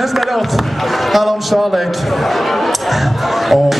Nästa låt handlar om kärlek. Och,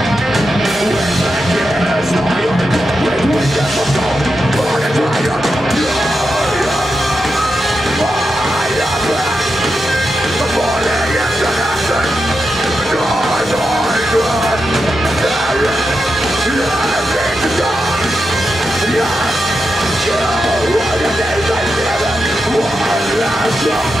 Yeah.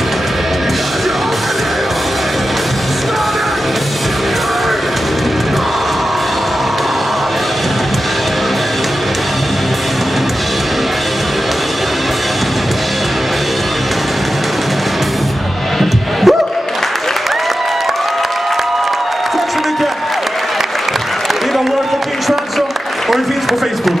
Svensson och vi finns på Facebook.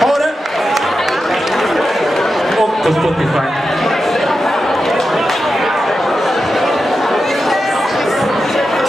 Ha det! Och på Spotify.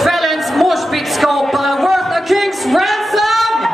Kvällens moshpit-skapare Worth a Kings Ransom!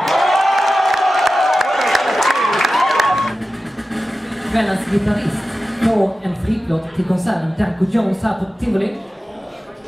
Kvällens gitarrist får en flipplott till konserten Danko Jones här på Tivoli.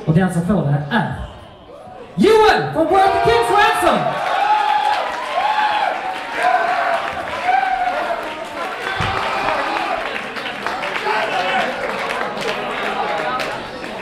Och den som får det är Joel från Worth a Kings Ransom!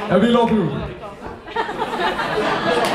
And we love you.